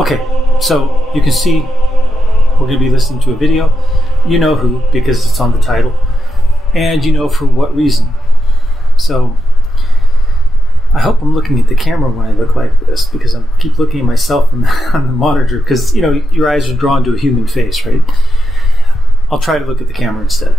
Okay, so you can see we're going to be listening to a video. You know who, because it's on the title, and you know for what reason. So I hope I'm looking at the camera when I look like this because I keep looking at myself on the, on the monitor because you know your eyes are drawn to a human face, right? I'll try to look at the camera instead.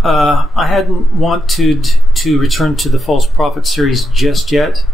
Uh, I hadn't wanted to return to the false prophet series just yet,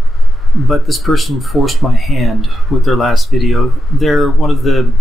but this person forced my hand with their last video. They're one of the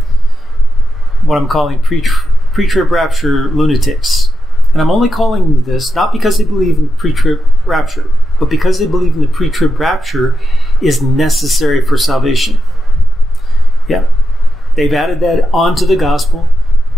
what I'm calling pre trib rapture lunatics. And I'm only calling this not because they believe in pre trib rapture, but because they believe in the pre trib rapture is necessary for salvation. Yeah. They've added that onto the gospel.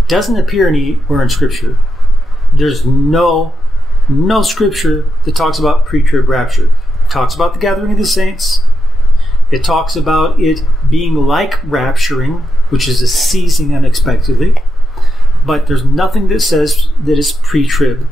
Doesn't appear anywhere in Scripture there's no no scripture that talks about pre-trib rapture. Talks about the gathering of the saints. It talks about it being like rapturing, which is a seizing unexpectedly. But there's nothing that says that it's pre-trib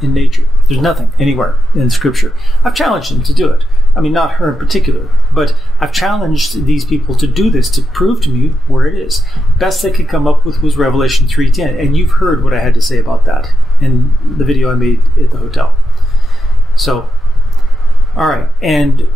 in nature. There's nothing anywhere in Scripture. I've challenged them to do it. I mean, not her in particular, but I've challenged these people to do this to prove to me where it is. Best they could come up with was Revelation 3:10, and you've heard what I had to say about that in the video I made at the hotel. So, all right, and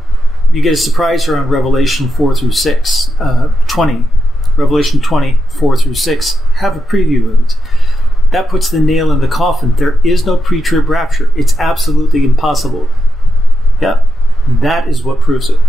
you get a surprise here on Revelation 4 through 6, uh, 20, Revelation 20, 4 through 6. Have a preview of it. That puts the nail in the coffin. There is no pre trib rapture. It's absolutely impossible. Yeah, that is what proves it.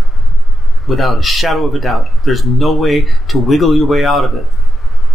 Without a shadow of a doubt. There's no way to wiggle your way out of it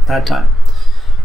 that time.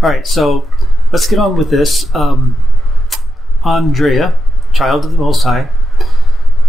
All right, so let's get on with this. Um, Andrea, child of the Most High,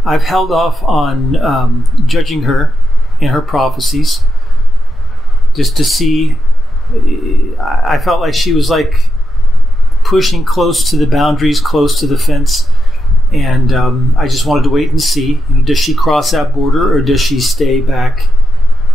I've held off on um, judging her in her prophecies just to see. I felt like she was like pushing close to the boundaries, close to the fence and um, I just wanted to wait and see. You know, does she cross that border or does she stay back?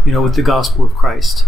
You know, with the gospel of Christ.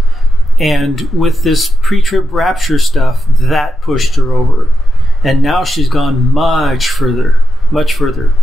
And with this pre trib rapture stuff, that pushed her over, and now she's gone much further, much further,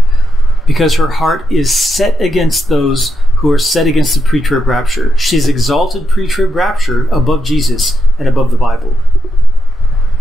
because her heart is set against those who are set against the pre-trib rapture. She's exalted pre-trib rapture above Jesus and above the Bible.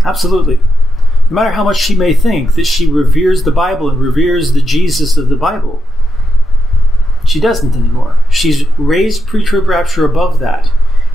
Absolutely no matter how much she may think that she reveres the Bible and reveres the Jesus of the Bible, she doesn't anymore. She's raised pre trib rapture above that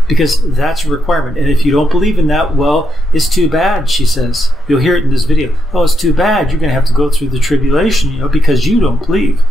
because that's a requirement. And if you don't believe in that, well, it's too bad, she says. You'll hear it in this video. Oh, it's too bad. You're going to have to go through the tribulation, you know, because you don't believe.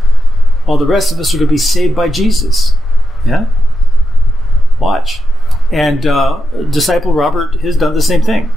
All the rest of us are going to be saved by Jesus. Yeah? Watch. And uh, disciple Robert has done the same thing.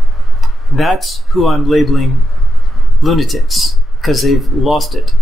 That's who I'm labeling lunatics because they've lost it.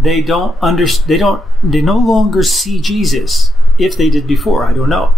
They don't under, they don't they no longer see Jesus if they did before. I don't know.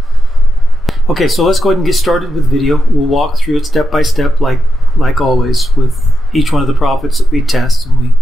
Okay, so let's go ahead and get started with video. We'll walk through it step by step, like like always with each one of the prophets that we test and we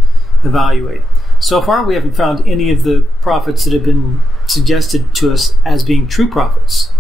evaluate. So far, we haven't found any of the prophets that have been suggested to us as being true prophets.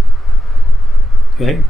Okay,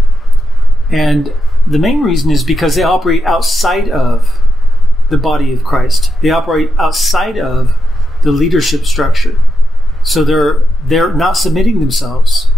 and the main reason is because they operate outside of the body of Christ. They operate outside of the leadership structure. So they're they're not submitting themselves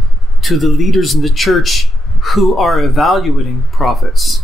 to the leaders in the church who are evaluating prophets.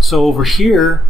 So over here,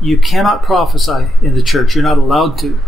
you cannot prophesy in the church. You're not allowed to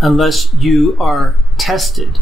unless you are tested.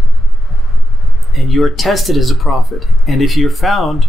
And you are tested as a prophet. And if you're found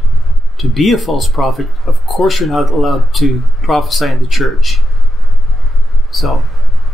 to be a false prophet, of course you're not allowed to prophesy in the church. So,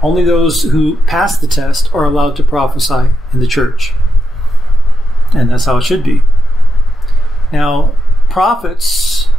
only those who pass the test are allowed to prophesy in the church. And that's how it should be. Now, prophets,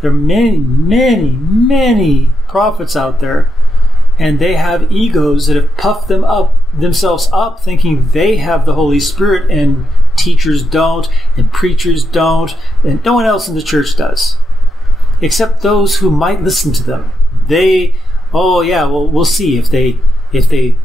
there are many, many, many prophets out there, and they have egos that have puffed them up themselves up thinking they have the Holy Spirit and teachers don't, and preachers don't, and no one else in the church does. Except those who might listen to them. They, oh yeah, well, we'll see if they, if they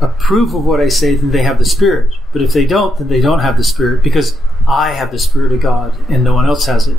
approve of what I say, then they have the Spirit. But if they don't, then they don't have the Spirit because I have the Spirit of God and no one else has it.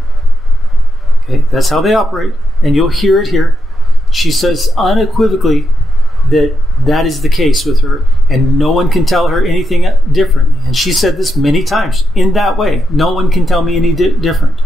Okay, that's how they operate. And you'll hear it here. She says unequivocally, that that is the case with her, and no one can tell her anything differently. And she said this many times in that way. No one can tell me any di- different.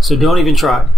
So don't even try,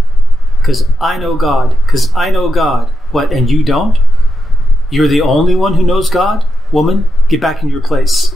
because I know God. Because I know God. What? And you don't? You're the only one who knows God, woman. Get back in your place.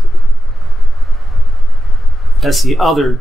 That's the other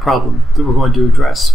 problem that we're going to address.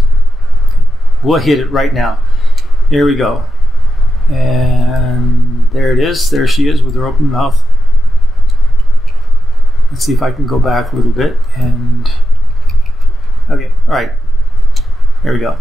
We'll hit it right now. Here we go. And there it is. There she is with her open mouth. Let's see if I can go back a little bit and okay, all right. Here we go.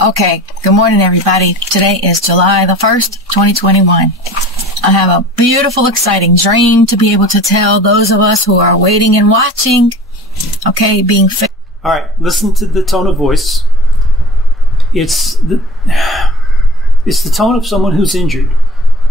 Okay, good morning everybody. Today is July the 1st, 2021. I have a beautiful, exciting dream to be able to tell those of us who are waiting and watching. Okay, being fit. All right, listen to the tone of voice. It's the it's the tone of someone who's injured,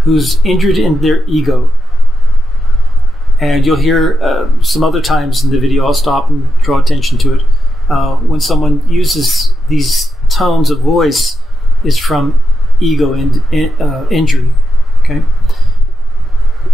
who's injured in their ego. And you'll hear uh, some other times in the video. I'll stop and draw attention to it. Uh, when someone uses these tones of voice, is from ego in, in, uh, injury. Okay.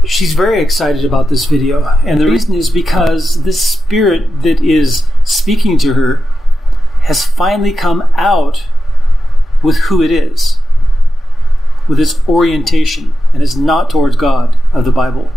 She's very excited about this video, and the reason is because this spirit that is speaking to her has finally come out with who it is, with its orientation, and is not towards God of the Bible.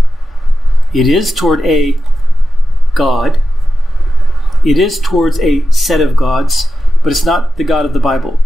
It is toward a God. It is towards a set of gods, but it's not the God of the Bible.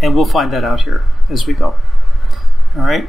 And we'll find that out here as we go. All right,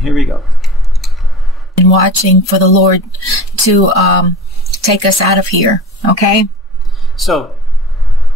here we go. And watching for the Lord to um, take us out of here. Okay. So,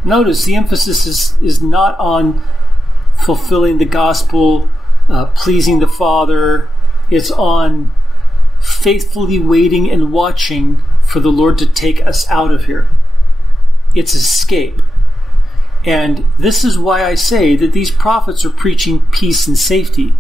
notice the emphasis is, is not on fulfilling the gospel, uh, pleasing the Father. It's on faithfully waiting and watching for the Lord to take us out of here. It's escape. And this is why I say that these prophets are preaching peace and safety.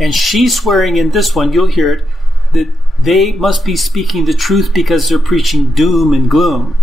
And she's swearing in this one, you'll hear it, that they must be speaking the truth because they're preaching doom and gloom.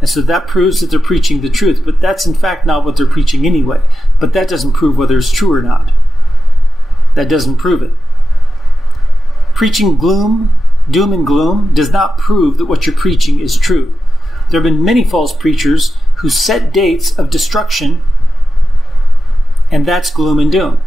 And so that proves that they're preaching the truth. But that's in fact not what they're preaching anyway. But that doesn't prove whether it's true or not. That doesn't prove it. Preaching gloom, doom and gloom, does not prove that what you're preaching is true. There have been many false preachers who set dates of destruction, and that's gloom and doom.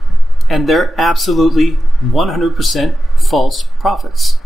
And they're absolutely 100% false prophets.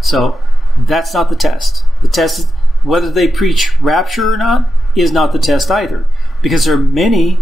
So that's not the test. The test is whether they preach rapture or not is not the test either. Because there are many,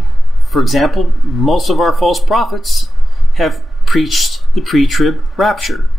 for example, most of our false prophets have preached the pre trib rapture.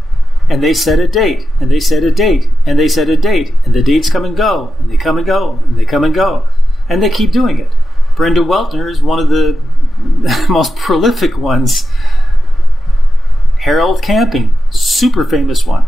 And they set a date, and they set a date, and they set a date, and the dates come and go, and they come and go, and they come and go. And they keep doing it. Brenda Weltner is one of the most prolific ones. Harold Camping, super famous one.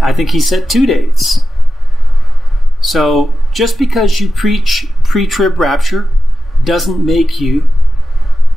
I think he set two dates. So just because you preach pre trib rapture doesn't make you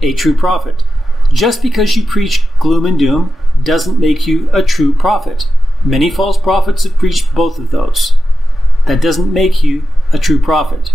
a true prophet. Just because you preach gloom and doom doesn't make you a true prophet. Many false prophets have preached both of those. That doesn't make you a true prophet.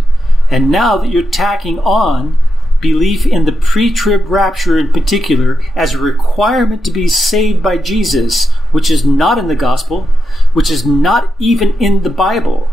And now that you're tacking on belief in the pre trib rapture in particular as a requirement to be saved by Jesus, which is not in the gospel, which is not even in the Bible,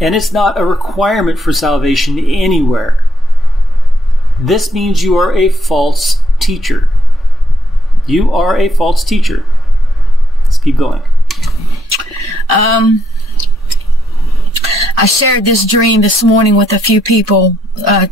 and it's not a requirement for salvation anywhere. This means you are a false teacher. You are a false teacher. Let's keep going. Um, I shared this dream this morning with a few people, uh,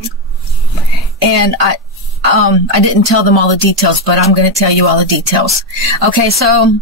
and I, um, I didn't tell them all the details, but I'm going to tell you all the details. Okay, so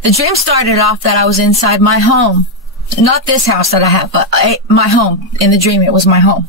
the dream started off that I was inside my home, not this house that I have, but I, my home. In the dream, it was my home,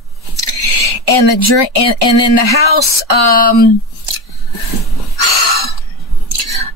and the dream, and, and in the house, um,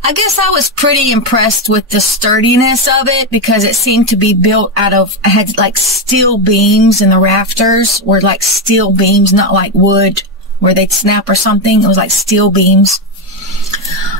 I guess I was pretty impressed with the sturdiness of it because it seemed to be built out of, I had like steel beams in the rafters were like steel beams, not like wood where they'd snap or something. It was like steel beams.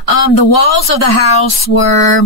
Um, the walls of the house were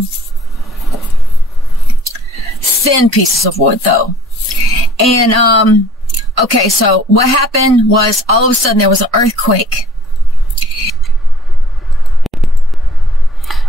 thin pieces of wood though. And, um, Okay, so what happened was all of a sudden there was an earthquake.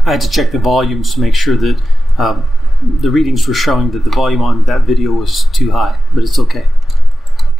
I had to check the volumes to make sure that um, the readings were showing that the volume on that video was too high, but it's okay.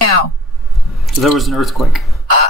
Now, So there was an earthquake.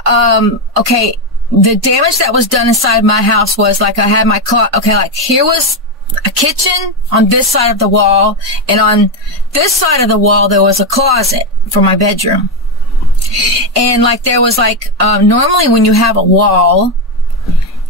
um, okay, the damage that was done inside my house was like I had my closet. Okay, like here was a kitchen on this side of the wall, and on this side of the wall there was a closet for my bedroom. And like there was like um, normally when you have a wall,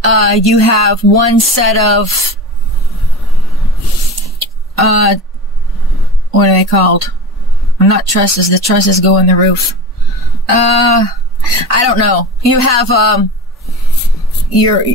uh, you have one set of uh, what are they called? Not trusses. The trusses go in the roof. Uh, I don't know. You have um your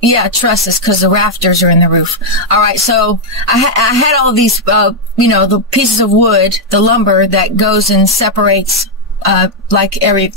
yeah trusses because the rafters are in the roof. All right, so I, ha- I had all these uh you know the pieces of wood, the lumber that goes and separates uh like every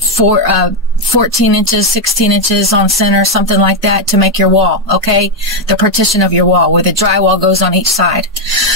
four uh 14 inches 16 inches on center something like that to make your wall okay the partition of your wall where the drywall goes on each side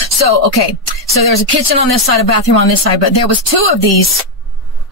so okay so there's a kitchen on this side a bathroom on this side but there was two of these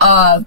uh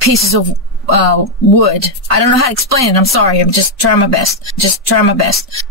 pieces of uh, wood. I don't know how to explain it. I'm sorry. I'm just trying my best. Just trying my best.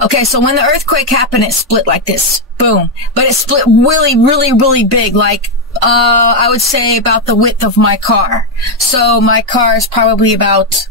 Okay, so when the earthquake happened, it split like this. Boom. But it split really, really, really big. Like, uh, I would say about the width of my car. So my car is probably about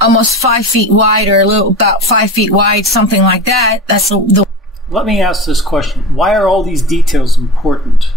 almost five feet wide or a little, about five feet wide, something like that. That's the, the Let me ask this question. Why are all these details important?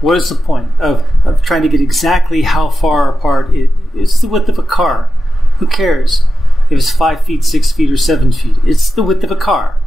What is the point of, of trying to get exactly how far apart it's the width of a car? Who cares if it's five feet, six feet, or seven feet? It's the width of a car.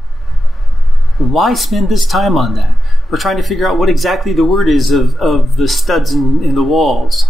Why spend this time on that? We're trying to figure out what exactly the word is of, of the studs in, in the walls.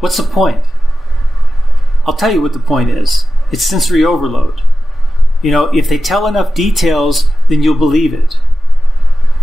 What's the point? I'll tell you what the point is. It's sensory overload. You know, if they tell enough details, then you'll believe it.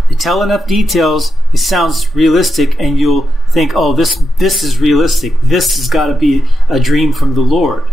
They tell enough details, it sounds realistic, and you'll think, "Oh, this this is realistic. This has got to be a dream from the Lord."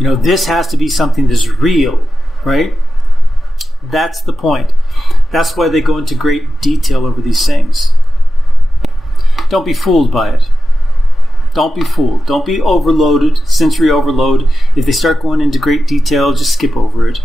You know, this has to be something that's real, right? That's the point. That's why they go into great detail over these things. Don't be fooled by it. Don't be fooled. Don't be overloaded, sensory overload. If they start going into great detail, just skip over it.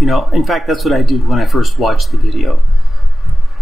You know, in fact, that's what I did when I first watched the video.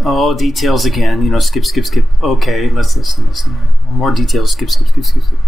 Oh, details again. You know, skip, skip, skip. Okay, let's listen, listen. More details. Skip, skip, skip, skip, skip.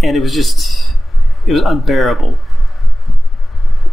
And it was just, it was unbearable.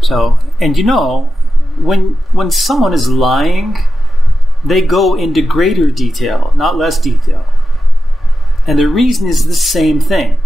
So, and you know, when when someone is lying, they go into greater detail, not less detail. And the reason is the same thing.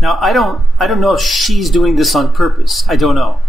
Now, I don't I don't know if she's doing this on purpose. I don't know.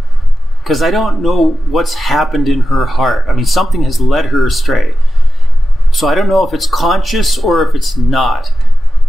Cuz I don't know what's happened in her heart. I mean, something has led her astray. So I don't know if it's conscious or if it's not.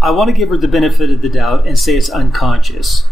I want to give her the benefit of the doubt and say it's unconscious.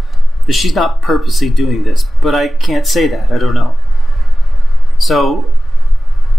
That she's not purposely doing this, but I can't say that. I don't know. So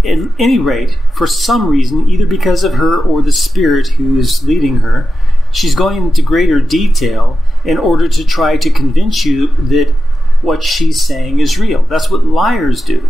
at any rate, for some reason, either because of her or the spirit who is leading her, she's going into greater detail in order to try to convince you that what she's saying is real. That's what liars do.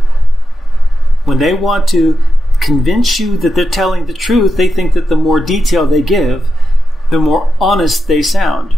When they want to convince you that they're telling the truth, they think that the more detail they give, the more honest they sound.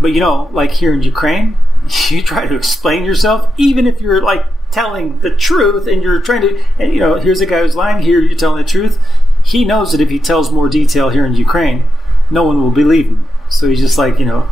But you know, like here in Ukraine, you try to explain yourself, even if you're like telling the truth and you're trying to, and you know, here's a guy who's lying, here you're telling the truth. He knows that if he tells more detail here in Ukraine, no one will believe him. So he's just like, you know,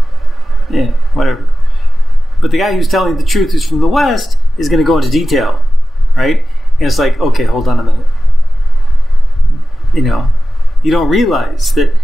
yeah, whatever. But the guy who's telling the truth, who's from the West, is going to go into detail, right? And it's like, okay, hold on a minute. You know, you don't realize that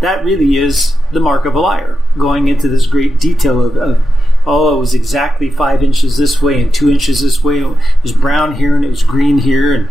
that really is the mark of a liar, going into this great detail of, of oh, it was exactly five inches this way and two inches this way. It was brown here and it was green here, and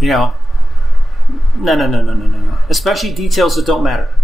you know, no, no, no, no, no, no, no. Especially details that don't matter.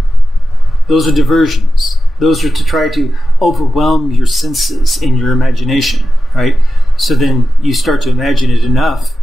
Those are diversions. Those are to try to overwhelm your senses in your imagination, right? So then you start to imagine it enough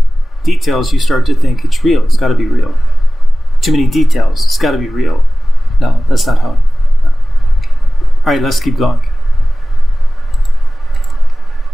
details, you start to think it's real. It's got to be real. Too many details. It's got to be real. No, that's not how. No. All right, let's keep going.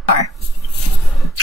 are.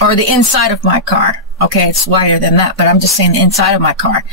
or the inside of my car. Okay, it's wider than that, but I'm just saying the inside of my car.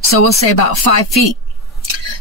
So we'll say about five feet.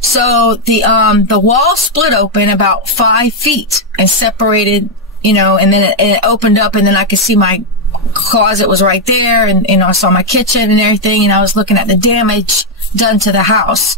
So the um the wall split open about five feet and separated, you know, and then it, it opened up, and then I could see my closet was right there, and you know I saw my kitchen and everything, and I was looking at the damage done to the house.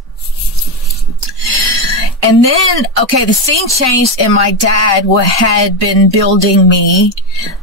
And then, okay, the scene changed, and my dad had been building me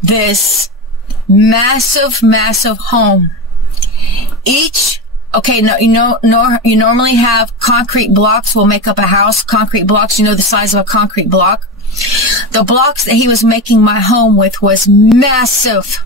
this massive, massive home. Each okay, no, you know, no, you normally have concrete blocks will make up a house. Concrete blocks, you know, the size of a concrete block. The blocks that he was making my home with was massive.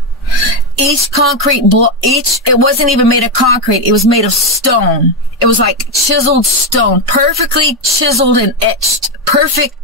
Each concrete block, each, it wasn't even made of concrete. It was made of stone. It was like chiseled stone, perfectly chiseled and etched. Perfect.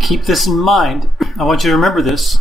Keep this in mind. I want you to remember this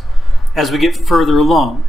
as we get further along.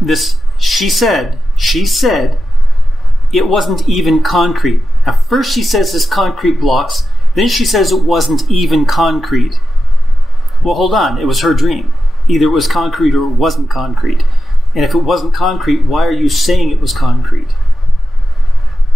This, she said, she said it wasn't even concrete. At first she says it's concrete blocks, then she says it wasn't even concrete. Well, hold on, it was her dream. Either it was concrete or it wasn't concrete. And if it wasn't concrete, why are you saying it was concrete?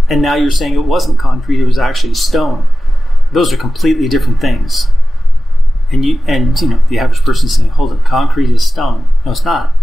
And now you're saying it wasn't concrete, it was actually stone. Those are completely different things. And you and you know, the average person saying, Hold it, concrete is stone. No, it's not.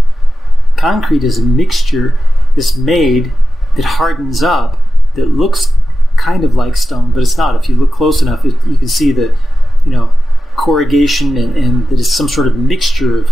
Concrete is a mixture that's made that hardens up that looks kind of like stone, but it's not. If you look close enough, it, you can see the, you know, corrugation and, and that is some sort of mixture of,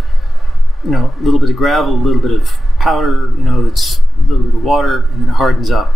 you know, a little bit of gravel, a little bit of powder, you know, it's a little bit of water, and then it hardens up.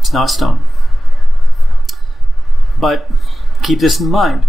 It's not stone. But keep this in mind.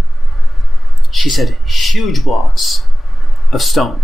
She said huge blocks of stone.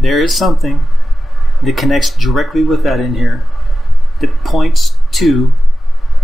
There is something that connects directly with that in here that points to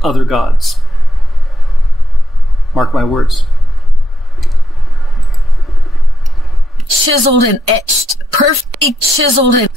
other gods. Mark my words. Chiseled and etched, perfectly chiseled and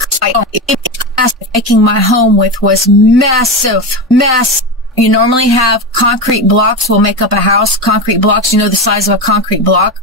making my home with was massive, massive. You normally have concrete blocks will make up a house. Concrete blocks, you know the size of a concrete block.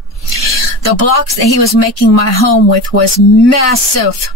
The blocks that he was making my home with was massive.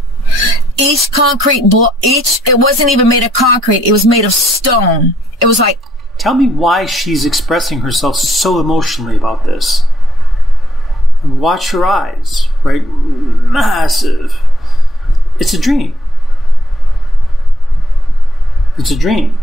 Each concrete block, each, it wasn't even made of concrete. It was made of stone. It was like. Tell me why she's expressing herself so emotionally about this. Watch her eyes, right? Massive. It's a dream. It's a dream.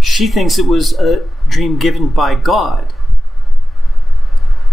She thinks it was a dream given by God.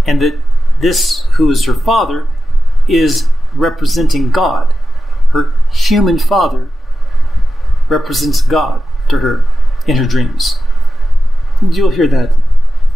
And that this, who is her father, is representing God. Her human father represents God to her in her dreams. You'll hear that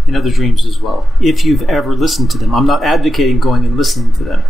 in other dreams as well, if you've ever listened to them. I'm not advocating going and listening to them,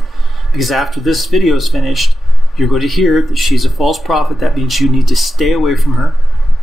because after this video is finished, you're going to hear that she's a false prophet. That means you need to stay away from her.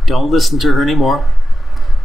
Don't listen to her anymore.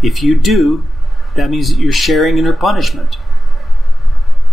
If you do, that means that you're sharing in her punishment.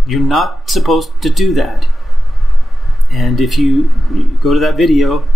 You're not supposed to do that. And if you go to that video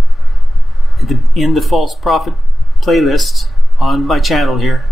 in the false prophet playlist on my channel here,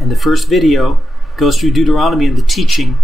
and the first video goes through Deuteronomy and the teaching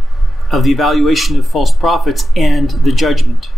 of the evaluation of false prophets and the judgment.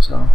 So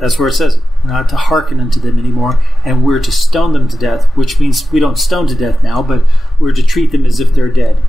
that's where it says it. We're not to hearken unto them anymore, and we're to stone them to death, which means we don't stone to death now, but we're to treat them as if they're dead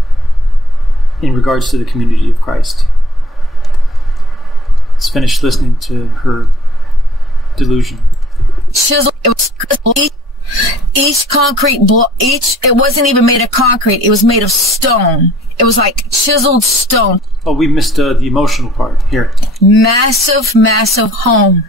in regards to the community of Christ. Let's finish listening to her delusion. Chisel. It was each concrete block. Each. It wasn't even made of concrete. It was made of stone. It was like chiseled stone. Oh, we missed uh, the emotional part here. Massive, massive home.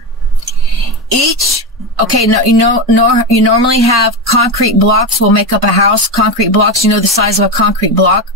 Each. Okay, no, you know, no, you normally have concrete blocks will make up a house. Concrete blocks, you know the size of a concrete block.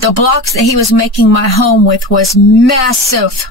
The blocks that he was making my home with was massive.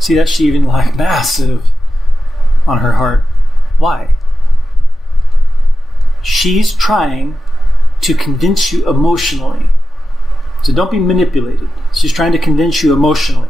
See that she even like massive on her heart. Why? She's trying to convince you emotionally. So don't be manipulated. She's trying to convince you emotionally.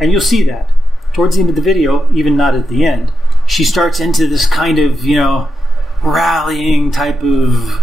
And you'll see that. Towards the end of the video, even not at the end, she starts into this kind of, you know, rallying type of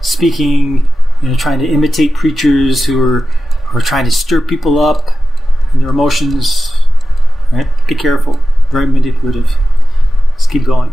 speaking, you know, trying to imitate preachers who are or trying to stir people up in their emotions. Right? Be careful. Very manipulative. Let's keep going.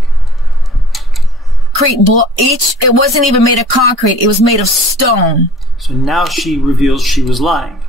Concrete blo- each it wasn't even made of concrete. It was made of stone. So now she reveals she was lying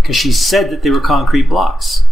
because she said that they were concrete blocks.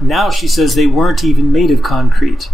Now she says they weren't even made of concrete.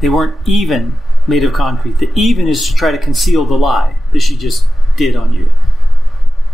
They weren't even made of concrete. The even is to try to conceal the lie that she just did on you.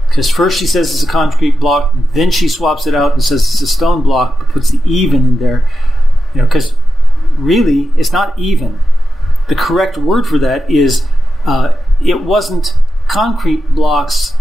Because first she says it's a concrete block, then she swaps it out and says it's a stone block, but puts the even in there. You know, because really it's not even. The correct word for that is uh, it wasn't concrete blocks,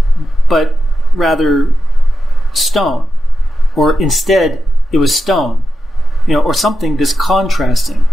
but rather stone, or instead it was stone, you know, or something that's contrasting.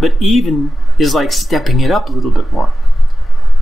But even is like stepping it up a little bit more.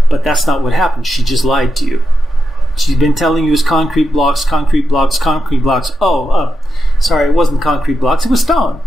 But that's not what happened. She just lied to you. She's been telling you it's concrete blocks, concrete blocks, concrete blocks. Oh, uh, sorry, it wasn't concrete blocks, it was stone.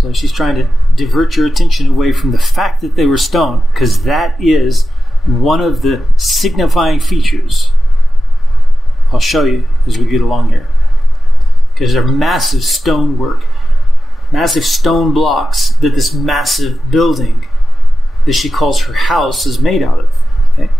So she's trying to divert your attention away from the fact that they were stone, because that is one of the signifying features. I'll show you as we get along here. Because they're massive stonework, massive stone blocks that this massive building that she calls her house is made out of. Okay? It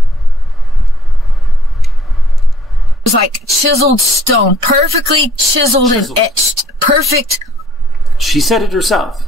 was like chiseled stone, perfectly chiseled, Chiseled. and etched. Perfect. She said it herself.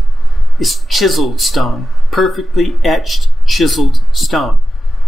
It's chiseled stone, perfectly etched, chiseled stone.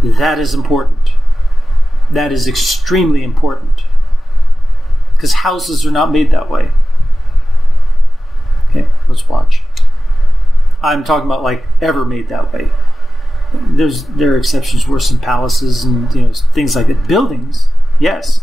That is important. That is extremely important. Because houses are not made that way. Okay, let's watch. I'm talking about like ever made that way. There's there are exceptions where some palaces and you know things like that. Buildings, yes,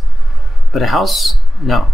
but a house, no.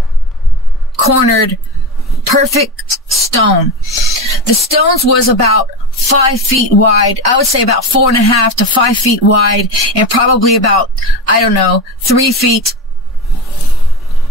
cornered, perfect stone. The stones was about five feet wide. I would say about four and a half to five feet wide and probably about, I don't know, three feet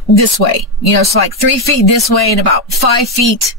this way. You know, so like three feet this way and about five feet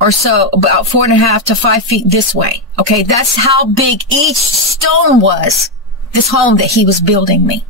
or so, about four and a half to five feet this way. Okay. That's how big each stone was. This home that he was building me.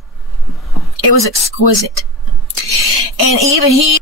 It was exquisite. And even he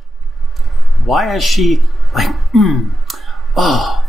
Why is she like, mm, oh,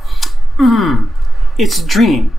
mm, it's a dream.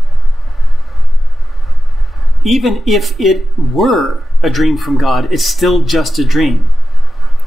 Even if it were a dream from God, it's still just a dream.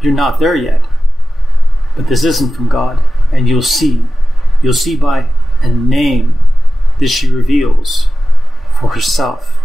You're not there yet. But this isn't from God, and you'll see. You'll see by a name that she reveals for herself.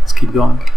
Let's keep going.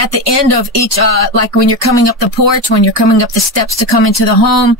At the end of each, uh, like when you're coming up the porch, when you're coming up the steps to come into the home,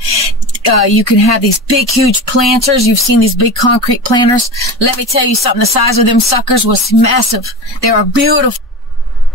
uh, you can have these big, huge planters. You've seen these big concrete planters. Let me tell you something. The size of them suckers was massive. They are beautiful.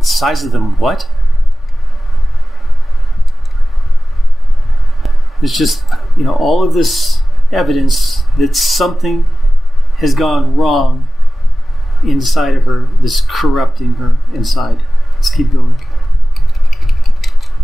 Size of them, what? It's just, you know, all of this evidence that something has gone wrong inside of her, this corrupting her inside. Let's keep going.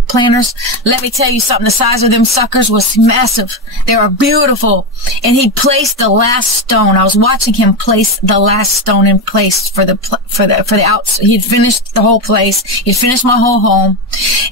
planters. Let me tell you something. The size of them suckers was massive. They were beautiful. And he placed the last stone. I was watching him place the last stone in place for the, for the, for the outs. He'd finished the whole place. He'd finished my whole home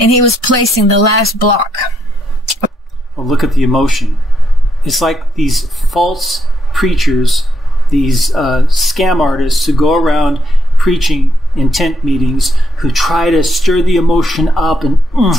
and he was placing the last block. Well, look at the emotion. It's like these false preachers, these uh, scam artists who go around preaching in tent meetings who try to stir the emotion up and, mm,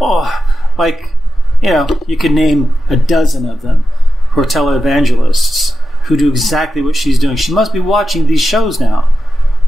oh, like, you know, you could name a dozen of them who are televangelists who do exactly what she's doing. She must be watching these shows now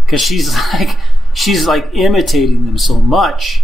because she's like, she's like imitating them so much.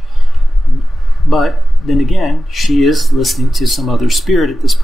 But then again, she is listening to some other spirit at this.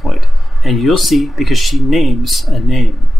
And you'll see because she names a name,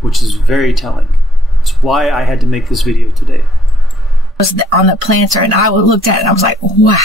which is very telling. It's why I had to make this video today. I was on the planter and I looked at it and I was like, wow.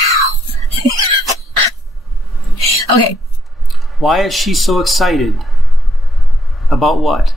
okay. Why is she so excited? About what?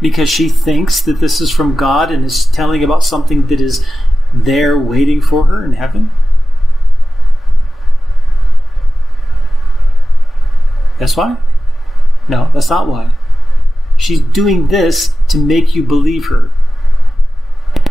Because she thinks that this is from God and is telling about something that is there waiting for her in heaven? That's why? No, that's not why. She's doing this to make you believe her.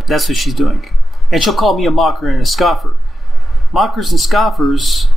That's what she's doing. And she'll call me a mocker and a scoffer. Mockers and scoffers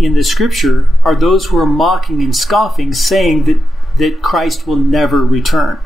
in the scripture are those who are mocking and scoffing, saying that, that Christ will never return.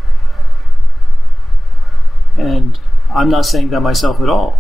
And I'm not saying that myself at all.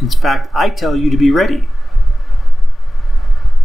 In fact, I tell you to be ready.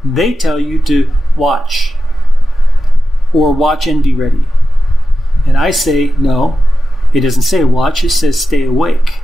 They tell you to watch or watch and be ready. And I say, no, it doesn't say watch, it says stay awake.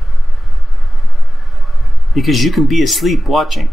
Because you can be asleep watching.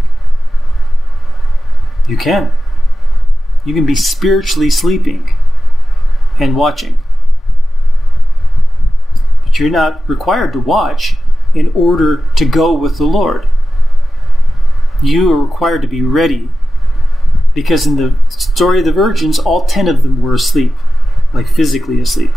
You can. You can be spiritually sleeping and watching. But you're not required to watch in order to go with the Lord. You are required to be ready. Because in the story of the virgins, all ten of them were asleep, like physically asleep.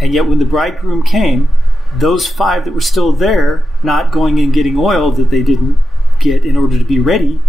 And yet, when the bridegroom came, those five that were still there, not going and getting oil that they didn't get in order to be ready,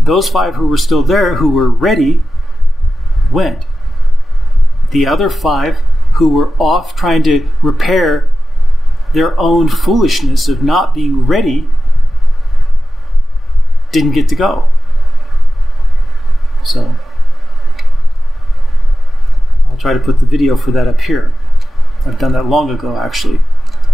those five who were still there, who were ready, went. The other five who were off trying to repair their own foolishness of not being ready didn't get to go. So, I'll try to put the video for that up here. I've done that long ago, actually.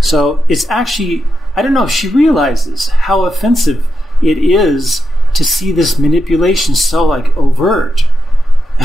So, it's actually, I don't know if she realizes how offensive it is to see this manipulation so like overt.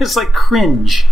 it's like cringe.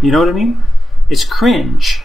You know what I mean? It's cringe.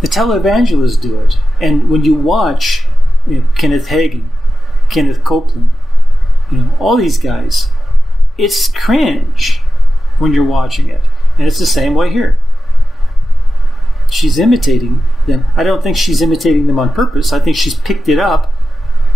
The televangelists do it. And when you watch you know, Kenneth Hagin, Kenneth Copeland, you know, all these guys, it's cringe when you're watching it. And it's the same way here. She's imitating them. I don't think she's imitating them on purpose. I think she's picked it up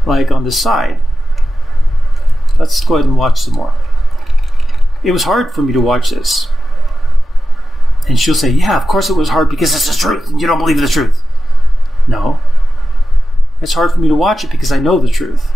like on the side. Let's go ahead and watch some more. It was hard for me to watch this. And she'll say, Yeah, of course it was hard because it's the truth and you don't believe the truth. No. It's hard for me to watch it because I know the truth.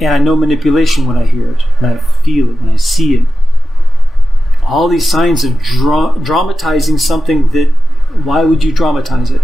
And I know manipulation when I hear it, and I feel it when I see it. All these signs of dra- dramatizing something that, why would you dramatize it?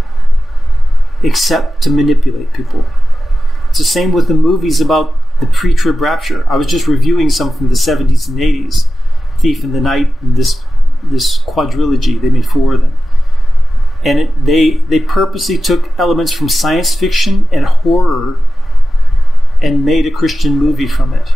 Except to manipulate people. It's the same with the movies about the pre trib rapture. I was just reviewing some from the 70s and 80s Thief in the Night, and this this quadrilogy. They made four of them, and it, they they purposely took elements from science fiction and horror and made a Christian movie from it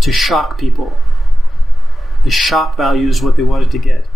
to shock people. The shock value is what they wanted to get.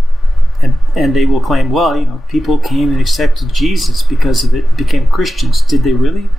And, and they will claim, well, you know, people came and accepted Jesus because of it, became Christians. Did they really?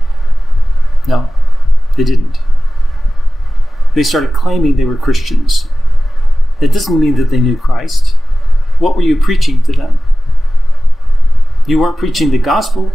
No, they didn't. They started claiming they were Christians. That doesn't mean that they knew Christ. What were you preaching to them? You weren't preaching the gospel.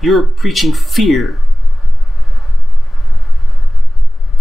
You were preaching fear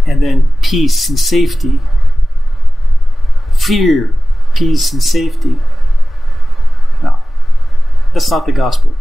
and then peace and safety. Fear, peace, and safety. No, that's not the gospel.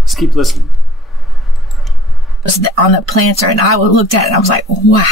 Let's keep listening. On the planter, and I looked at it and I was like, wow.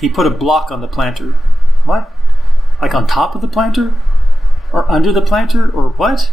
He put a block on the planter. What? Like on top of the planter? Or under the planter? Or what?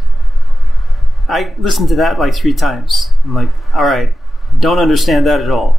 I listened to that like three times. I'm like, all right, don't understand that at all.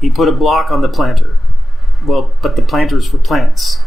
He put a block on the planter. Well, but the planter is for plants.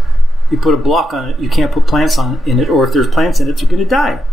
You put a block on it, you can't put plants on in it, or if there's plants in it, they're going to die.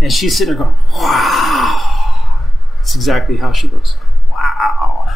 And she's sitting there going, wow. That's exactly how she looks. Wow.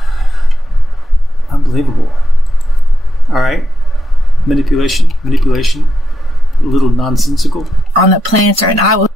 Unbelievable. All right. Manipulation, manipulation, a little nonsensical. On the planter, and I was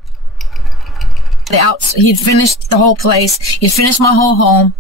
the outs he'd finished the whole place he'd finished my whole home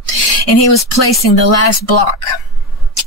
and he was placing the last block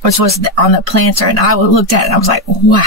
which was on the planter and i looked at it and i was like wow.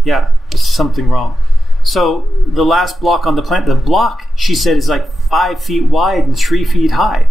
Yeah something wrong. So the last block on the plant the block she said is like five feet wide and three feet high.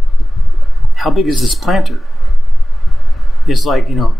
How big is this planter? It's like you know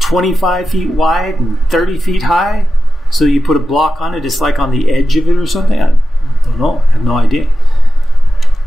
25 feet wide and 30 feet high so you put a block on it, it's like on the edge of it or something. I don't know. I have no idea.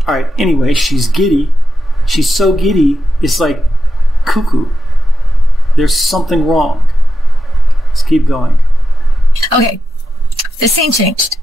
All right. Anyway, she's giddy. She's so giddy, it's like cuckoo. There's something wrong. Let's keep going. Okay. the scene changed.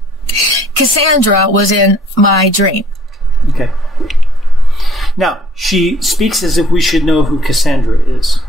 Cassandra was in my dream. Okay. Now, she speaks as if we should know who Cassandra is.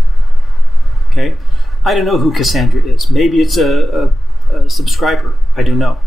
Okay? I don't know who Cassandra is. Maybe it's a, a, subscriber. I don't know.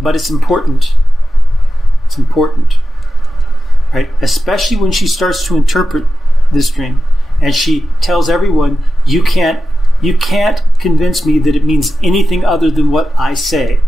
But it's important. It's important. Right? Especially when she starts to interpret this dream and she tells everyone you can't you can't convince me that it means anything other than what I say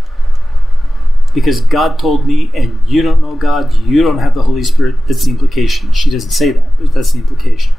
because God told me, and you don't know God, you don't have the Holy Spirit. That's the implication. She doesn't say that, but that's the implication.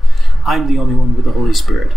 I'm the only one with the Holy Spirit.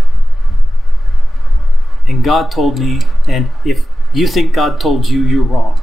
And God told me, and if you think God told you, you're wrong.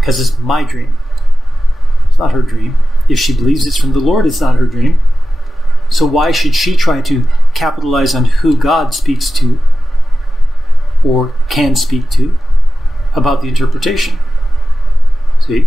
Because it's my dream. It's not her dream. If she believes it's from the Lord, it's not her dream. So why should she try to capitalize on who God speaks to or can speak to about the interpretation? See?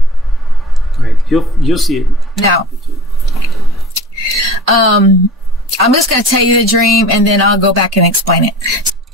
Right. You'll you'll see it. Now, um, I'm just going to tell you the dream, and then I'll go back and explain it.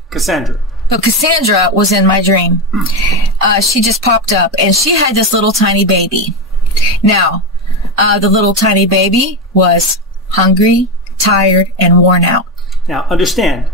Cassandra. So Cassandra was in my dream. Uh, she just popped up, and she had this little tiny baby. Now, uh, the little tiny baby was hungry, tired, and worn out. Now, understand,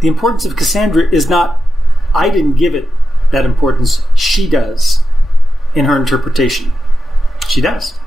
the importance of Cassandra is not I didn't give it that importance. She does in her interpretation. She does.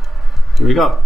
Here we go.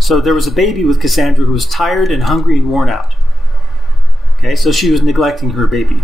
So there was a baby with Cassandra who was tired and hungry and worn out. Okay, so she was neglecting her baby.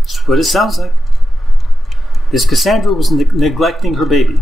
That's what it sounds like. This Cassandra was ne- neglecting her baby.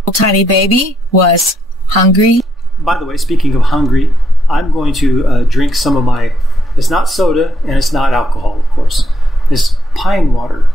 Little tiny baby was hungry. By the way, speaking of hungry, I'm going to uh, drink some of my. It's not soda and it's not alcohol, of course. It's pine water.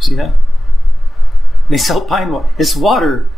See that? They sell pine water. It's water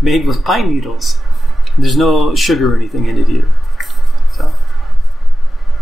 made with pine needles. There's no sugar or anything in it either.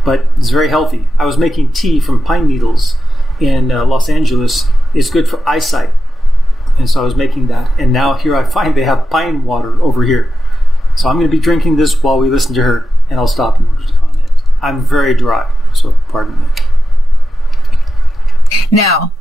But it's very healthy. I was making tea from pine needles in uh, Los Angeles. It's good for eyesight, and so I was making that. And now here I find they have pine water over here. So I'm going to be drinking this while we listen to her, and I'll stop order to comment. I'm very dry, so pardon me. Now,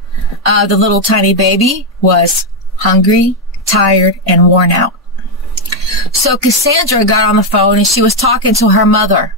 uh, the little tiny baby was hungry, tired, and worn out. So Cassandra got on the phone and she was talking to her mother.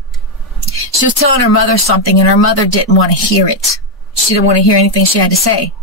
She was telling her mother something and her mother didn't want to hear it. She didn't want to hear anything she had to say.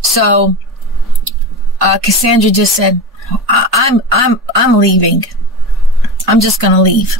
So uh, Cassandra just said, I- "I'm I'm I'm leaving. I'm just gonna leave."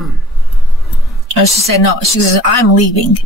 Or she said, "No." She said, "I'm leaving."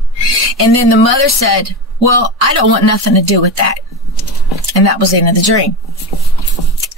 And then the mother said, "Well, I don't want nothing to do with that." And that was the end of the dream.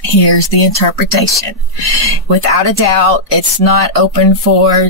Here's the interpretation. Without a doubt, it's not open for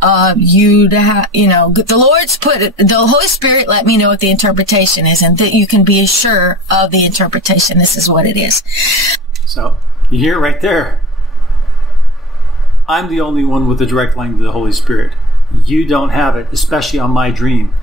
uh, you to have, you know, the Lord's put it, the Holy Spirit let me know what the interpretation is and that you can be sure of the interpretation. This is what it is. So you hear right there. I'm the only one with a direct line to the Holy Spirit. You don't have it, especially on my dream,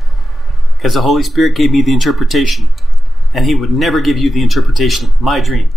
because the Holy Spirit gave me the interpretation, and He would never give you the interpretation of my dream.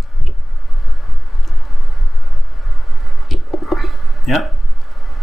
Yep.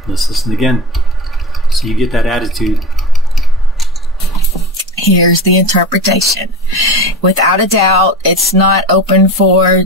Let's listen again. So you get that attitude. Here's the interpretation. Without a doubt, it's not open for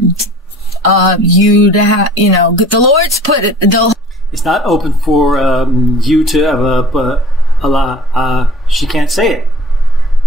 uh, you to have, you know, the Lord's put it, the It's not open for um, you to have a, a, uh, she can't say it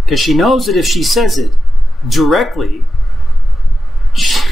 because she knows that if she says it directly,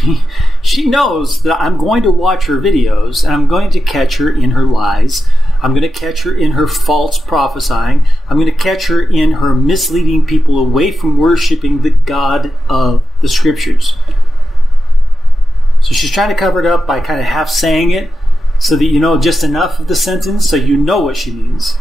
she knows that I'm going to watch her videos and I'm going to catch her in her lies. I'm going to catch her in her false prophesying. I'm going to catch her in her misleading people away from worshiping the God of the scriptures. So she's trying to cover it up by kind of half saying it so that you know just enough of the sentence so you know what she means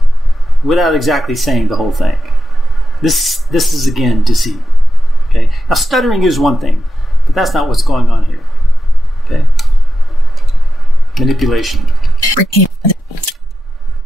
without exactly saying the whole thing. This this is again deceit. Okay? Now stuttering is one thing, but that's not what's going on here. Okay? Manipulation.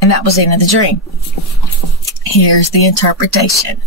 and that was the end of the dream. Here's the interpretation.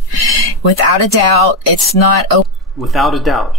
Without a doubt, it's not open. Without a doubt.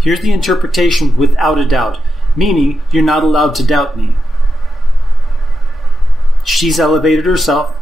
Here's the interpretation without a doubt, meaning you're not allowed to doubt me. She's elevated herself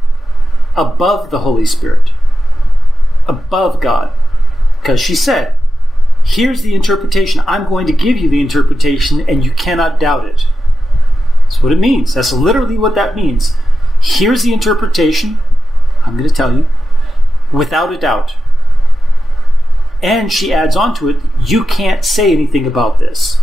above the Holy Spirit, above God. Because she said, Here's the interpretation. I'm going to give you the interpretation, and you cannot doubt it. That's what it means. That's literally what that means. Here's the interpretation. I'm going to tell you, without a doubt. And she adds on to it, you can't say anything about this.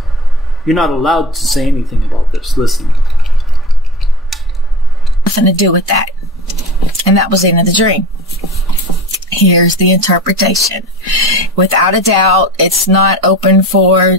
You're not allowed to say anything about this. Listen. Nothing to do with that. And that was the end of the dream. Here's the interpretation. Without a doubt, it's not open for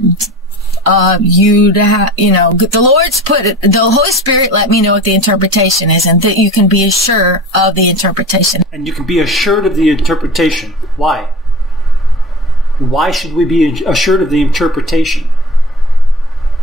uh, you to have, you know, the Lord's put it, the Holy Spirit let me know what the interpretation is and that you can be assured of the interpretation. And you can be assured of the interpretation. Why? Why should we be assured of the interpretation?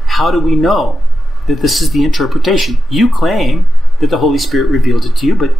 How do we know that this is the interpretation? You claim that the Holy Spirit revealed it to you, but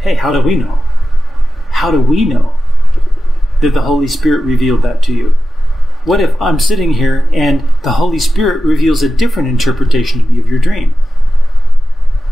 hey, how do we know? How do we know that the Holy Spirit revealed that to you? What if I'm sitting here and the Holy Spirit reveals a different interpretation to me of your dream?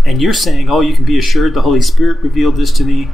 And you're saying, oh, you can be assured the Holy Spirit revealed this to me.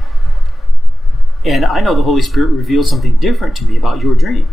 And I know the Holy Spirit revealed something different to me about your dream.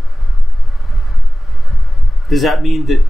Does that mean that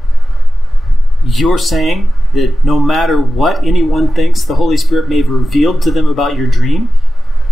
you're saying that no matter what anyone thinks the Holy Spirit may have revealed to them about your dream,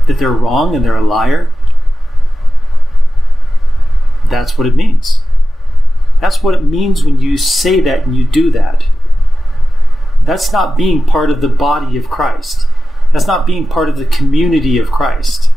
that they're wrong and they're a liar? That's what it means. That's what it means when you say that and you do that. That's not being part of the body of Christ. That's not being part of the community of Christ.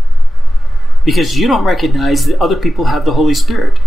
Because you don't recognize that other people have the Holy Spirit.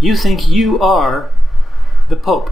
You think you are the Pope.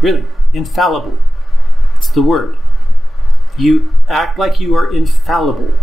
Really, infallible. It's the word. You act like you are infallible.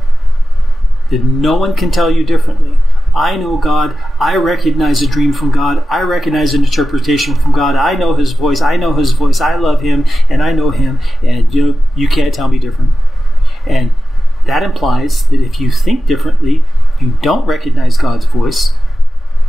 That no one can tell you differently. I know God. I recognize a dream from God. I recognize an interpretation from God. I know His voice. I know His voice. I love Him, and I know Him. And you, you can't tell me different. And that implies that if you think differently, you don't recognize God's voice.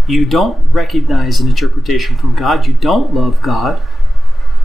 You don't recognize an interpretation from God. You don't love God.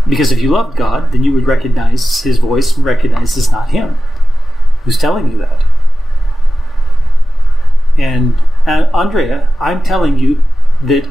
Because if you loved God, then you would recognize His voice and recognize it's not Him who's telling you that. And uh, Andrea, I'm telling you that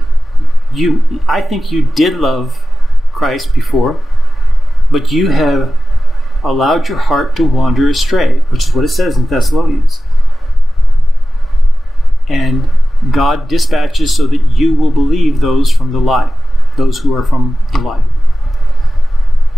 you, I think you did love Christ before, but you have allowed your heart to wander astray, which is what it says in Thessalonians. And God dispatches so that you will believe those from the lie, those who are from the lie.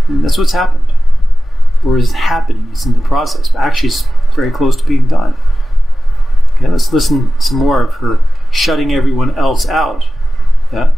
And that's what's happened, or is happening. It's in the process. But actually, it's very close to being done. Okay, let's listen some more of her shutting everyone else out. Yeah.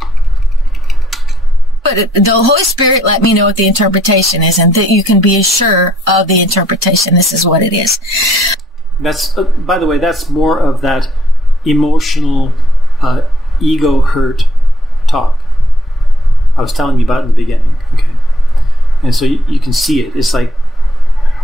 But the Holy Spirit let me know what the interpretation is, and that you can be sure of the interpretation. This is what it is. That's, uh, by the way, that's more of that emotional, uh, ego hurt talk I was telling you about in the beginning. Okay, and so you, you can see it. It's like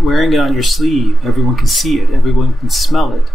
wearing it on your sleeve. Everyone can see it. Everyone can smell it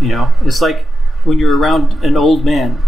you know, it's like when you're around an old man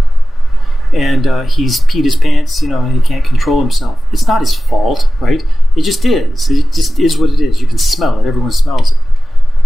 and uh, he's peed his pants, you know, and he can't control himself. It's not his fault, right? It just is. It just is what it is. You can smell it. Everyone smells it.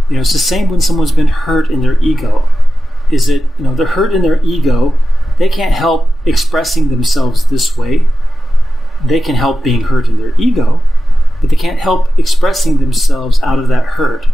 You know, it's the same when someone's been hurt in their ego. Is it, you know, they're hurt in their ego. They can't help expressing themselves this way. They can help being hurt in their ego, but they can't help expressing themselves out of that hurt.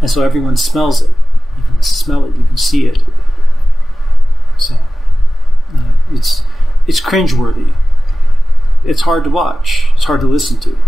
And so everyone smells it. You can smell it. You can see it. So uh, it's it's cringeworthy. It's hard to watch. It's hard to listen to.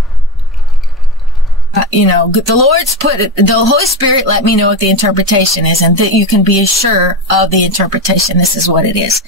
Uh, you know, the Lord's put it, the Holy Spirit let me know what the interpretation is and that you can be sure of the interpretation. This is what it is.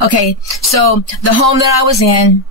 Okay. So the home that I was in,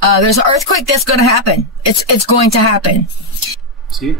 uh, there's an earthquake that's going to happen. It's, it's going to happen. See?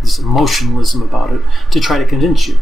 This emotionalism about it to try to convince you.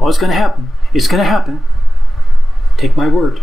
Oh, it's going to happen. It's going to happen. Take my word.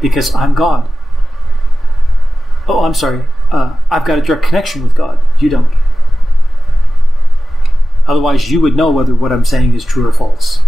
Because I'm God. Oh, I'm sorry. Uh, I've got a direct connection with God. You don't. Otherwise, you would know whether what I'm saying is true or false.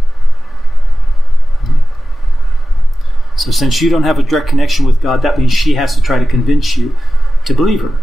So, since you don't have a direct connection with God, that means she has to try to convince you to believe her.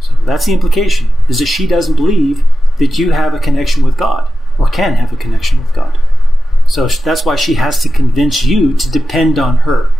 So, that's the implication, is that she doesn't believe that you have a connection with God or can have a connection with God. So that's why she has to convince you to depend on her,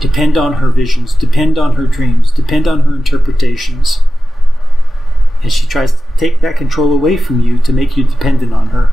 depend on her visions, depend on her dreams, depend on her interpretations. And she tries to take that control away from you to make you dependent on her.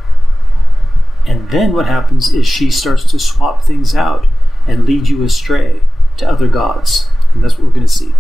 And then what happens is she starts to swap things out and lead you astray to other gods. And that's what we're going to see.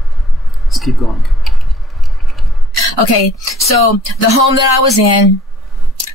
Let's keep going. Okay, so the home that I was in,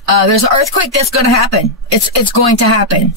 uh, there's an earthquake that's going to happen. It's it's going to happen.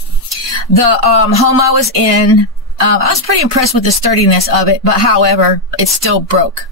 The um, home I was in, uh, I was pretty impressed with the sturdiness of it, but however, it still broke.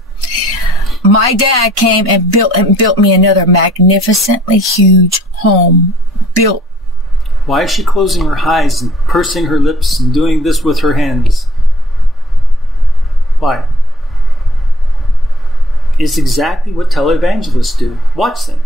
My dad came and built and built me another magnificently huge home, built. Why is she closing her eyes and pursing her lips and doing this with her hands? Why? It's exactly what televangelists do. Watch them.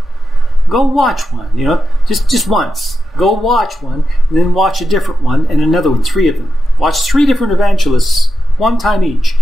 Go watch one, you know, just just once. Go watch one, and then watch a different one and another one, three of them. Watch three different evangelists, one time each.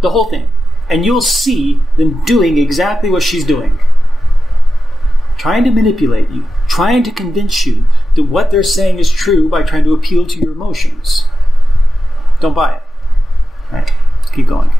The whole thing. And you'll see them doing exactly what she's doing. Trying to manipulate you, trying to convince you that what they're saying is true by trying to appeal to your emotions. Don't buy it. All right, keep going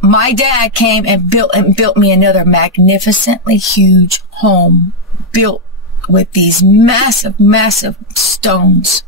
my dad came and built and built me another magnificently huge home built with these massive, massive stones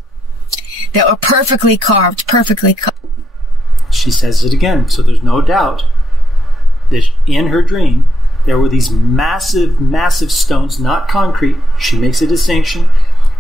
that were perfectly carved, perfectly cut. She says it again, so there's no doubt that in her dream there were these massive, massive stones, not concrete. She makes a distinction,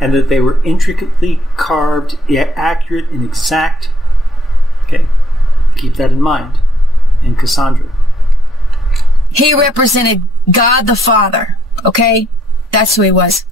and that they were intricately carved, accurate, and exact. Okay, keep that in mind and Cassandra. He represented God the Father, okay? That's who he was.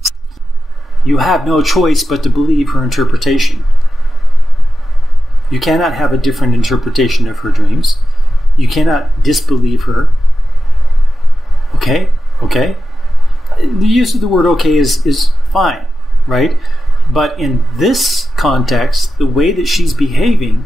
You have no choice but to believe her interpretation. You cannot have a different interpretation of her dreams. You cannot disbelieve her. Okay? Okay? The use of the word okay is, is fine, right? But in this context, the way that she's behaving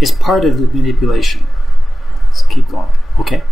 is part of the manipulation. Let's keep going. Okay.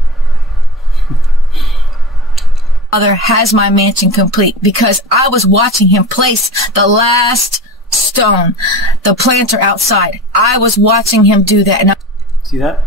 Father has my mansion complete because I was watching him place the last stone, the planter outside. I was watching him do that. And I- See that?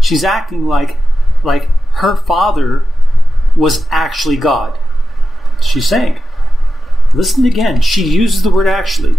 She's acting like like her father was actually God. She's saying. Listen again. She uses the word actually.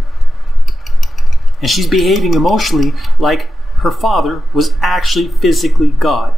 And she's behaving emotionally like her father was actually physically God.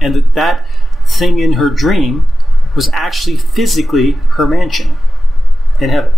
And that that thing in her dream was actually physically her mansion in heaven.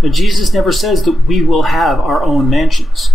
But Jesus never says that we will have our own mansions.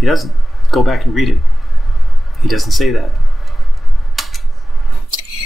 He doesn't. Go back and read it. He doesn't say that.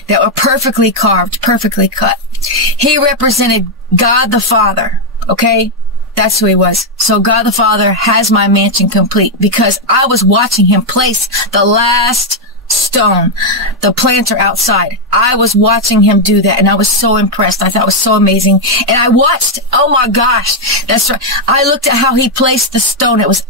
That were perfectly carved, perfectly cut. He represented God the Father, okay? That's who he was. So God the Father has my mansion complete because I was watching him place the last stone, the planter outside. I was watching him do that and I was so impressed. I thought it was so amazing. And I watched, oh my gosh, that's right. I looked at how he placed the stone. It was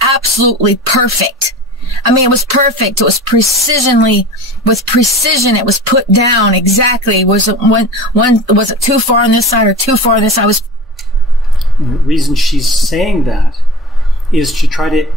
absolutely perfect. I mean, it was perfect. It was precisionally, with precision, it was put down exactly. Was it one, one, was it too far on this side or too far on this? I was The reason she's saying that is to try to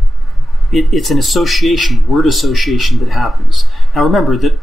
it, it's an association word association that happens now remember that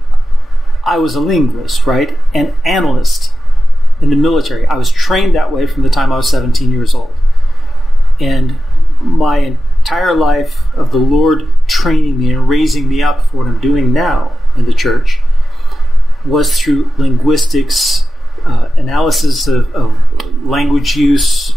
i was a linguist right an analyst in the military i was trained that way from the time i was 17 years old and my entire life of the lord training me and raising me up for what i'm doing now in the church was through linguistics uh, analysis of, of language use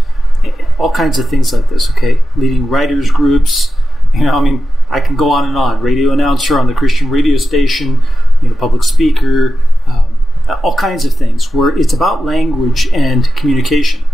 all kinds of things like this. Okay, leading writers groups. You know, I mean, I can go on and on. Radio announcer on the Christian radio station. You know, public speaker. Um, all kinds of things where it's about language and communication.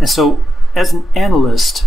And so, as an analyst,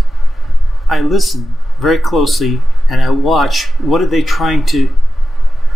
I listen very closely and I watch what are they trying to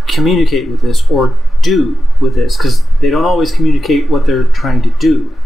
communicate with this or do with this because they don't always communicate what they're trying to do.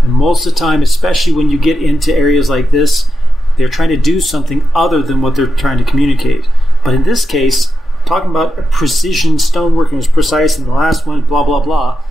And most of the time, especially when you get into areas like this, they're trying to do something other than what they're trying to communicate. But in this case, talking about precision stoneworking was precise, and the last one, blah blah blah.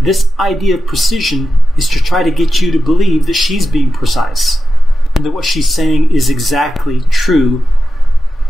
This idea of precision is to try to get you to believe that she's being precise and that what she's saying is exactly true,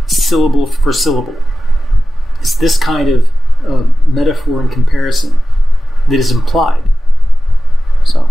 syllable for syllable. It's this kind of uh, metaphor and comparison that is implied. So,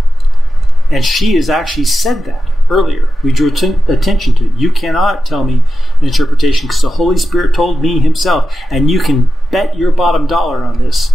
and she has actually said that earlier. We drew attention to it. You cannot tell me an interpretation because the Holy Spirit told me Himself, and you can bet your bottom dollar on this.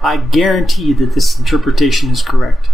I guarantee that this interpretation is correct.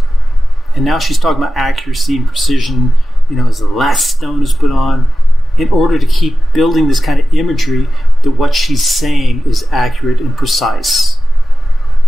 And now she's talking about accuracy and precision, you know, as the last stone is put on, in order to keep building this kind of imagery that what she's saying is accurate and precise.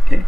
Okay?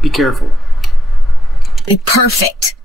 Be careful. Perfect.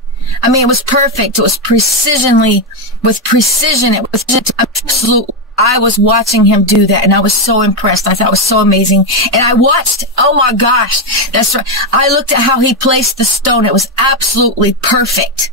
I mean, it was perfect. It was precisionly, with precision. It was just absolute. I was watching him do that and I was so impressed. I thought it was so amazing. And I watched, oh my gosh, that's right. I looked at how he placed the stone. It was absolutely perfect.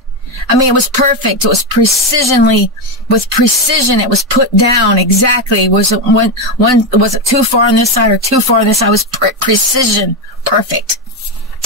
I mean, it was perfect. It was precisionally, with precision, it was put down exactly. Was it one, one, was it too far on this side or too far on this side? It was pre- precision, perfect.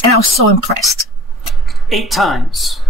And I was so impressed. Eight times.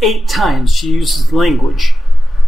Eight times she uses language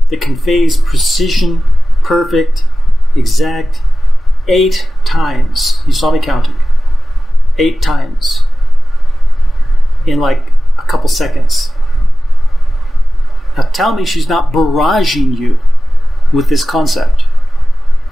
that conveys precision, perfect, exact. Eight times. You saw me counting. Eight times. In like a couple seconds. Now tell me she's not barraging you with this concept.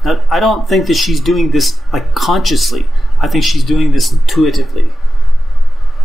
Now, I don't think that she's doing this like consciously. I think she's doing this intuitively.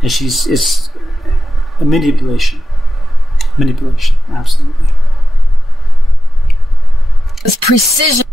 And she's it's a manipulation. Manipulation, absolutely. With precision.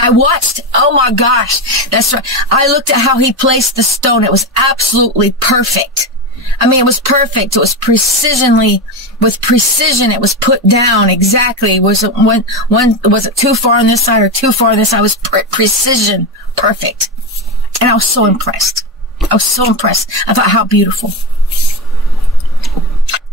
I watched, oh my gosh, that's right. I looked at how he placed the stone. It was absolutely perfect. I mean, it was perfect. It was precisionally, with precision, it was put down exactly. Was it one, one, was it too far on this side or too far on this side? It was pre- precision, perfect. And I was so impressed. I was so impressed. I thought, how beautiful.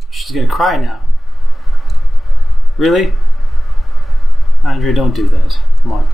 She's gonna cry now. Really? Andre, don't do that. Come on.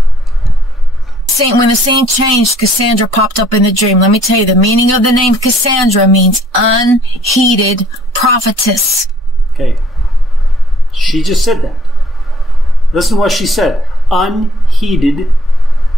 Saint, when the scene changed, Cassandra popped up in the dream. Let me tell you, the meaning of the name Cassandra means unheeded prophetess. Okay. She just said that. Listen to what she said. Unheeded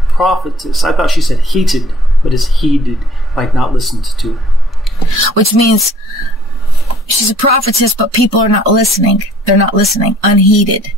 prophetess. I thought she said heated, but it's heeded, like not listened to. Which means she's a prophetess, but people are not listening. They're not listening. Unheeded.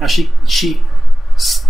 Now she she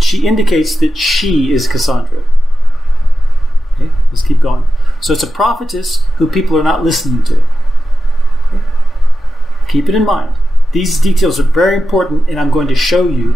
she indicates that she is Cassandra. Okay, let's keep going. So it's a prophetess who people are not listening to. Okay? Keep it in mind. These details are very important, and I'm going to show you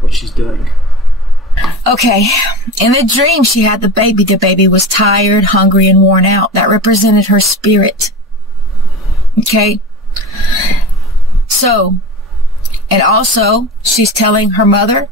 what she's doing. Okay. In the dream, she had the baby. The baby was tired, hungry, and worn out. That represented her spirit. Okay. So, and also, she's telling her mother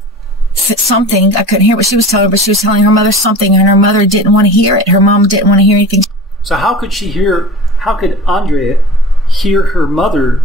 something. I couldn't hear what she was telling but she was telling her mother something, and her mother didn't want to hear it. Her mom didn't want to hear anything. So how could she hear? How could Andrea hear her mother,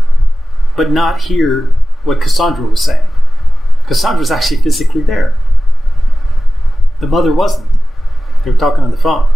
but not hear what Cassandra was saying? Cassandra was actually physically there. The mother wasn't. They were talking on the phone.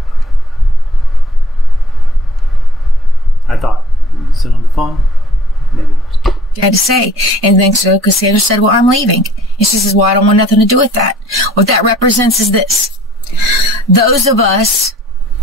I thought, is it on the phone? Maybe was. Had to say. And then so Cassandra said, Well, I'm leaving. And she says, Well, I don't want nothing to do with that. What that represents is this. Those of us,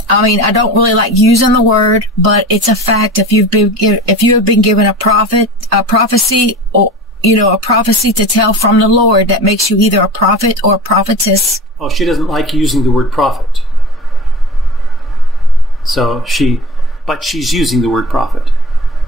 I mean, I don't really like using the word, but it's a fact. If you've been, if you have been given a prophet, a prophecy, or, you know, a prophecy to tell from the Lord, that makes you either a prophet or a prophetess. Oh, she doesn't like using the word prophet. So she, but she's using the word prophet.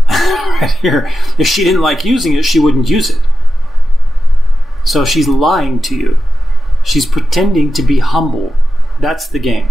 Right here. If she didn't like using it, she wouldn't use it. So she's lying to you. She's pretending to be humble. That's the game.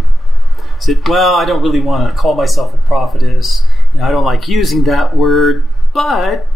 Said, well, I don't really want to call myself a prophetess. You know, I don't like using that word, but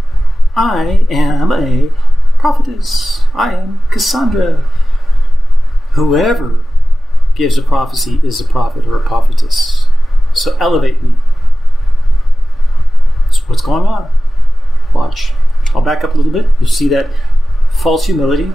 I am a prophetess. I am Cassandra. Whoever gives a prophecy is a prophet or a prophetess. So elevate me. What's going on. Watch. I'll back up a little bit. You'll see that false humility.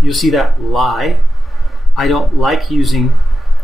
you'll see that lie. I don't like using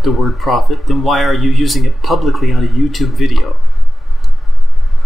the word prophet. Then why are you using it publicly on a YouTube video?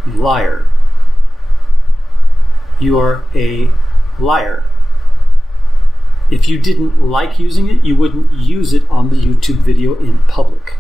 Liar. You are a liar. If you didn't like using it, you wouldn't use it on the YouTube video in public.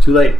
Too late.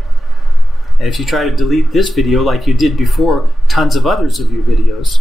And if you try to delete this video like you did before tons of others of your videos,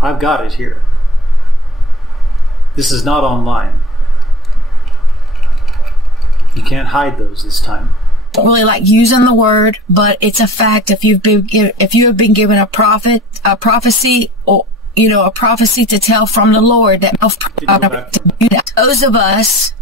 I've got it here. This is not online. You can't hide those this time. Don't really like using the word, but it's a fact. If you've been if you have been given a prophet, a prophecy, or you know, a prophecy to tell from the Lord that uh, those of us.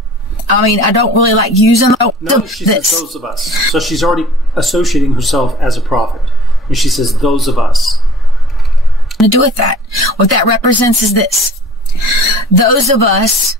I mean, I don't really like using no, she this. says those of us. So she's already associating herself as a prophet, and she says those of us. To do with that, what that represents is this: those of us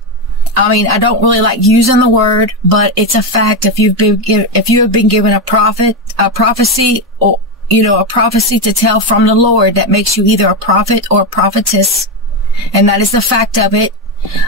I mean, I don't really like using the word, but it's a fact. If you've been, if you have been given a prophet, a prophecy, or, you know, a prophecy to tell from the Lord that makes you either a prophet or a prophetess. And that is the fact of it.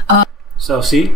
Uh, so see,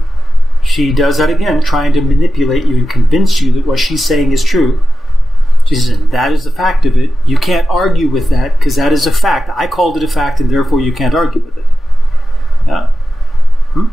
she does that again, trying to manipulate you and convince you that what she's saying is true. She says, that is the fact of it. You can't argue with that because that is a fact. I called it a fact and therefore you can't argue with it. Yeah. Hmm?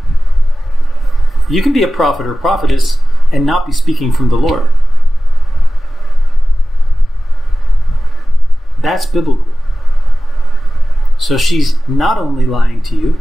You can be a prophet or prophetess and not be speaking from the Lord. That's biblical. So she's not only lying to you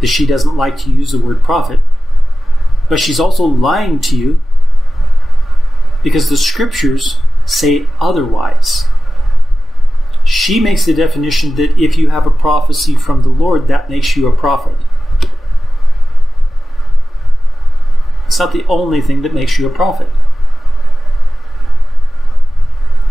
that she doesn't like to use the word prophet, but she's also lying to you because the scriptures say otherwise. She makes the definition that if you have a prophecy from the Lord, that makes you a prophet. It's not the only thing that makes you a prophet.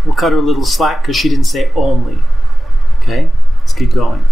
We'll cut her a little slack because she didn't say only. Okay? Let's keep going.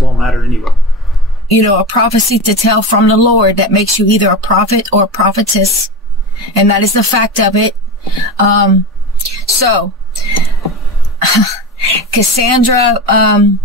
Won't matter anyway. You know, a prophecy to tell from the Lord that makes you either a prophet or a prophetess. And that is the fact of it. Um, so, Cassandra, um,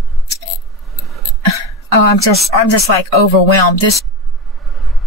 oh, I'm just, I'm just like overwhelmed. This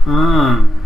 Hmm.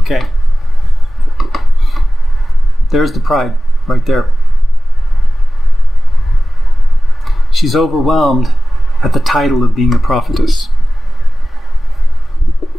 Okay. There's the pride right there. She's overwhelmed at the title of being a prophetess.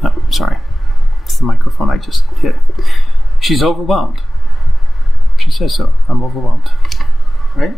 Oh, sorry. It's the microphone I just hit. She's overwhelmed. She says so. I'm overwhelmed. Right?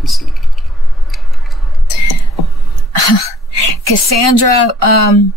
Let's see. Cassandra, um,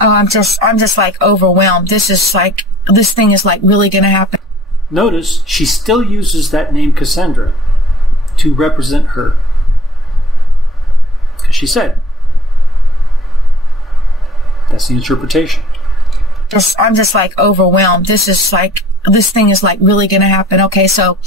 oh, I'm just, I'm just like overwhelmed. This is like, this thing is like really going to happen. Notice she still uses that name Cassandra to represent her. She said, that's the interpretation. Just, I'm just like overwhelmed. This is like, this thing is like really going to happen. Okay. So,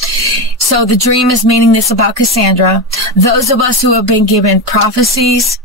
so the dream is meaning this about Cassandra. Those of us who have been given prophecies,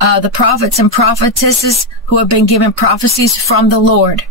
uh, the prophets and prophetesses who have been given prophecies from the Lord.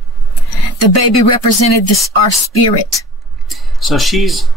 The baby represented this, our spirit. So she's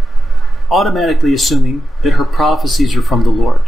automatically assuming that her prophecies are from the Lord.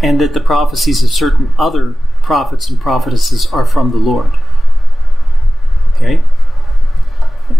And that the prophecies of certain other prophets and prophetesses are from the Lord. Okay?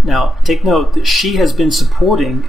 Now, take note that she has been supporting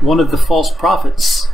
one of the false prophets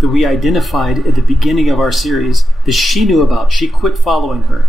that we identified at the beginning of our series that she knew about. She quit following her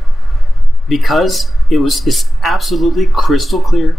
because it was it's absolutely crystal clear.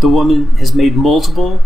The woman has made multiple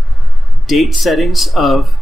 date settings of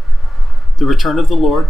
the return of the Lord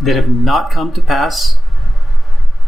that have not come to pass,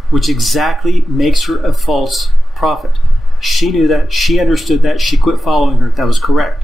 which exactly makes her a false prophet. She knew that. She understood that. She quit following her. That was correct.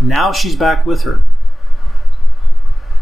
Now she's back with her.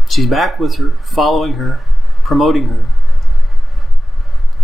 She's back with her, following her, promoting her.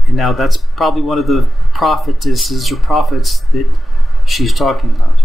And now that's probably one of the prophetesses or prophets that she's talking about.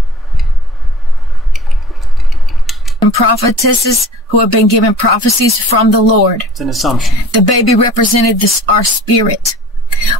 And prophetesses who have been given prophecies from the Lord. It's an assumption. The baby represented this our spirit.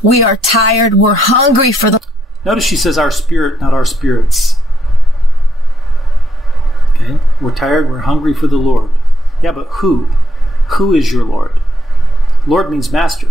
We are tired. We're hungry for the Notice she says our spirit, not our spirits. Okay? We're tired, we're hungry for the Lord. Yeah, but who? Who is your Lord? Lord means master.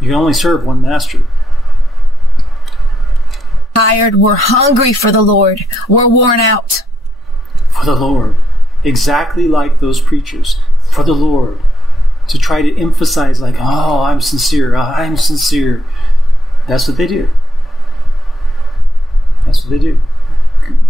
You can only serve one master. Tired, we're hungry for the Lord. We're worn out. For the Lord. Exactly like those preachers. For the Lord. To try to emphasize, like, oh, I'm sincere, ah, I'm sincere. That's what they do. That's what they do.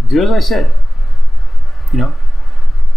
Do as I said. You know,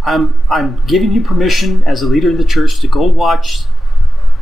I'm I'm giving you permission as a leader in the church to go watch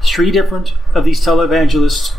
three different of these televangelists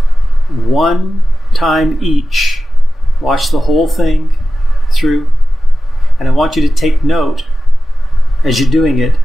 one time each. Watch the whole thing through. And I want you to take note as you're doing it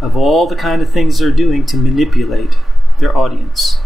of all the kind of things they're doing to manipulate their audience.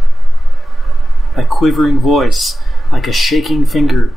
A quivering voice, like a shaking finger,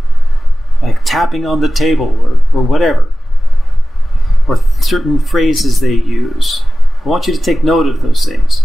like tapping on the table or, or whatever, or certain phrases they use. I want you to take note of those things.